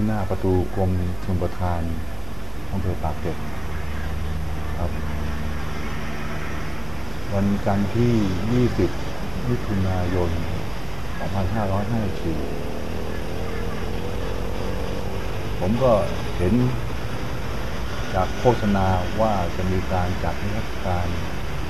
ที่หน้าประตูกรมชลประทานอำเภอปากเกร็ดครับ วันจันทร์ที่ 20 มิถุนายน 2554 ผมก็เห็นจากโฆษณาว่าจะมีการจัดนิทรรศการ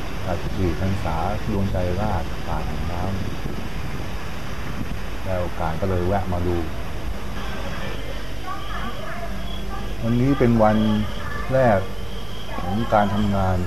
84พรรษาดวงใจราชป่าแห่งน้ำแล้วกาสก็เลยแวะมาดู วันนี้เป็นวันแรกของการทำงาน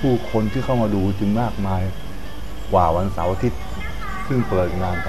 ผู้คนที่เข้ามาดูจึงมากมายกว่าวันเสาร์อาทิตย์ซึ่งเปิดงานไป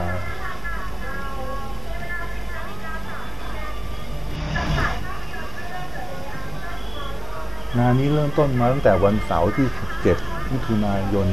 งานนี้เริ่มต้นมาตั้งแต่วันเสาร์ที่ 17 มิถุนายน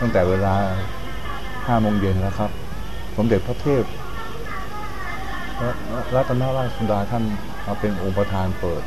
ตั้งแต่เวลา 5 โมงเย็นแล้วครับ สมเด็จพระเทพรัตนราชสุดาท่าน มาเป็นองค์ประธานเปิด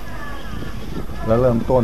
แล้วเริ่มต้น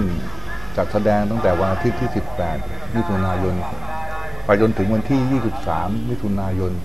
จัดแสดงตั้งแต่วันอาทิตย์ที่ 18 มิถุนายน ไปจนถึงวันที่ 23 มิถุนายน 2554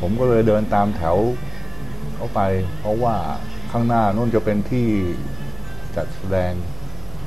ผมก็เลยเดินตามแถวเข้าไป เพราะว่าข้างหน้านู่นจะเป็นที่จัดแสดง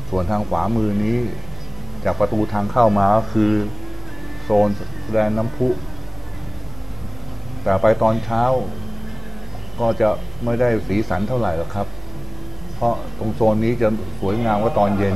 ส่วนทางขวามือนี้ จากประตูทางเข้ามาก็คือ โซนแสดงน้ำพุ แต่ไปตอนเช้า ก็จะไม่ได้สีสันเท่าไหร่หรอกครับ เพราะตรงโซนนี้จะสวยงามกว่าตอนเย็น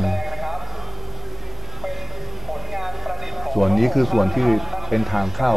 ส่วนนี้คือส่วนที่เป็นทางเข้า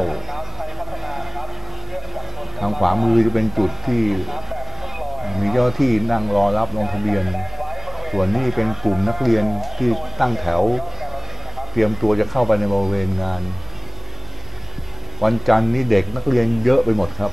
ทางขวามือจะเป็นจุดที่มีเจ้าที่นั่งรอรับลงทะเบียน ส่วนนี้เป็นกลุ่มนักเรียนที่ตั้งแถว เตรียมตัวจะเข้าไปในบริเวณงาน วันจันทร์นี่เด็กนักเรียนเยอะไปหมดครับ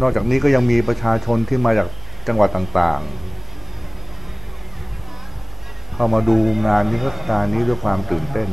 นอกจากนี้ก็ยังมีประชาชนที่มาจากจังหวัดต่างๆ เข้ามาดูงานนิทรรศการนี้ด้วยความตื่นเต้น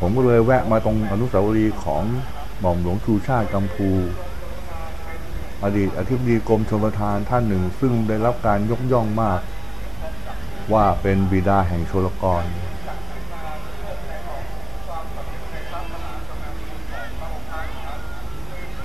ผมก็เลยแวะมาตรงอนุสาวรีย์ของหม่อมหลวงชูชาติกัมพู อดีตอธิบดีกรมชลประทานท่านหนึ่ง ซึ่งได้รับการยกย่องมาก ว่าเป็นบิดาแห่งชลกร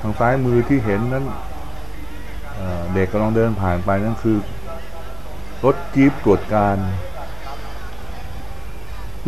างซ้ายมือที่เห็นนั้นเด็กกำลังเดินผ่านไปนั่นคือ รถจี๊ปตรวจการ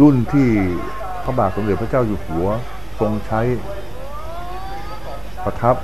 รุ่นที่พระบาทสมเด็จพระเจ้าอยู่หัว ทรงใช้ ประทับ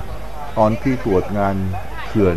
ตอนที่ตรวจงานเขื่อน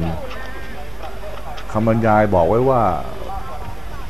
คำบรรยายบอกไว้ว่า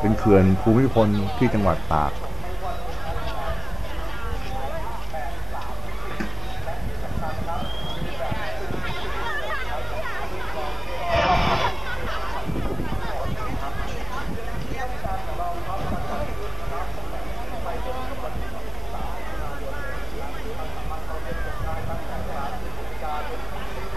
เป็นเขื่อนภูมิพลที่จังหวัดตาก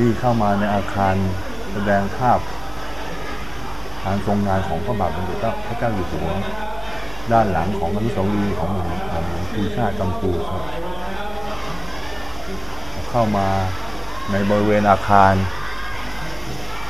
นี่เข้ามาในอาคารแสดงภาพการทรงงานของพระบาทสมเด็จพระเจ้าอยู่หัว ด้านหลังของอนุสาวรีย์ของหลวงหลวงชูชาติกัมพูครับ เข้ามาในบริเวณอาคาร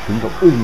ถึงกับอึ้ง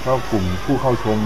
เพราะกลุ่มผู้เข้าชม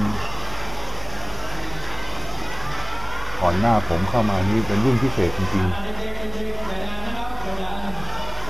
ก่อนหน้าผมเข้ามานี้เป็นรุ่นพิเศษจริงๆ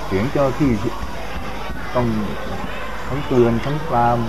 เสียงเจ้าที่ ต้องทั้งเตือนทั้งปราม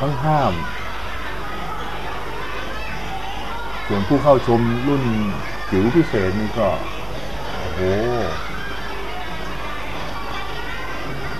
ทั้งห้าม ส่วนผู้เข้าชมรุ่นจิ๋วพิเศษนี่ก็โอ้โห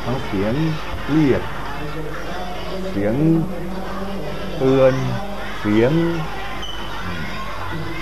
ทั้งเสียงเรียก เสียงเตือน เสียง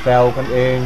แซวกันเอง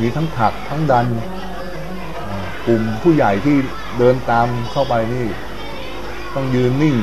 มีทั้งถักทั้งดัน กลุ่มผู้ใหญ่ที่เดินตามเข้าไปนี่ ต้องยืนนิ่ง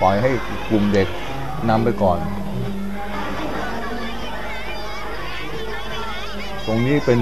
ปล่อยให้กลุ่มเด็กนำไปก่อน ตรงนี้เป็น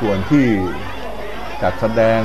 ส่วนที่จัดแสดง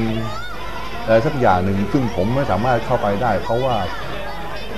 อะไรสักอย่างหนึ่งซึ่งผมไม่สามารถเข้าไปได้ เพราะว่า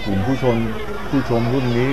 กลุ่มผู้ชมผู้ชมรุ่นนี้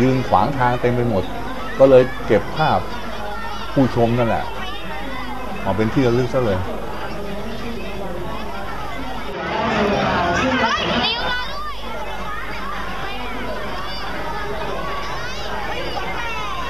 ยืนขวางทางเต็มไปหมด ก็เลยเก็บภาพผู้ชมนั่นแหละ มาเป็นที่ระลึกซะเลย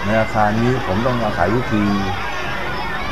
ในอาคารนี้ผมต้องอาศัยวิธี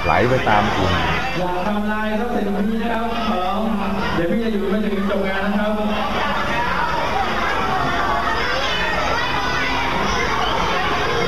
ไหลไปตามกลุ่มอย่าทำลายทรัพย์สินพี่นะครับของเดี๋ยวพี่จะอยู่ไม่ถึงจบงานนะครับ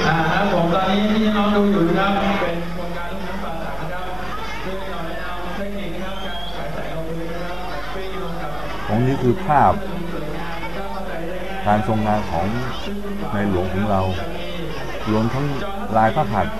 อ่าครับผมตอนนี้ที่น้องดูอยู่นะครับเป็น กับตรงนี้คือภาพ การทรงงานของในหลวงของเรารวมทั้งลายพระหัตถ์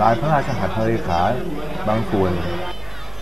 ลายพระราชหัตถเลขาบางส่วน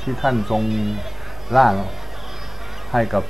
ที่ท่านทรงร่างให้กับ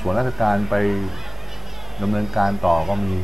ส่วนราชการไปดำเนินการต่อก็มี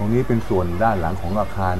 รงนี้เป็นส่วนด้านหลังของอาคาร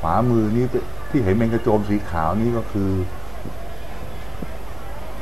ขวามือนี่ที่เห็นเป็นกระโจมสีขาวนี่ก็คือ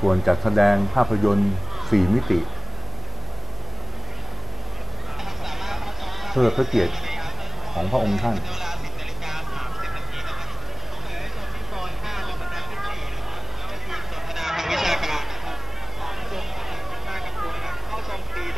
ส่วนจัดแสดงภาพยนตร์สี่มิติเพื่อพระเกียรติของพระองค์ท่าน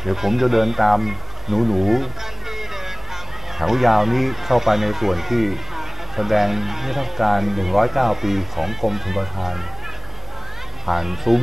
เดี๋ยวผมจะเดินตาม หนูหนูแถวยาวนี้เข้าไปในส่วนที่แสดงนิทรรศการ 109 ปีของกรมชลประทาน ผ่านซุ้ม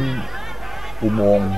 อุโมงค์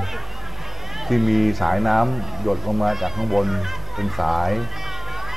ที่มีสายน้ำหยดลงมาจากข้างบนเป็นสาย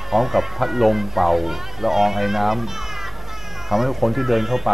พร้อมกับพัดลมเป่าละอองไอ้น้ำทำให้คนที่เดินเข้าไป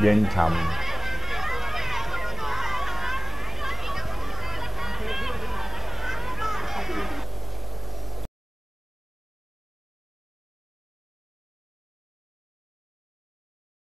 เย็นฉ่ำ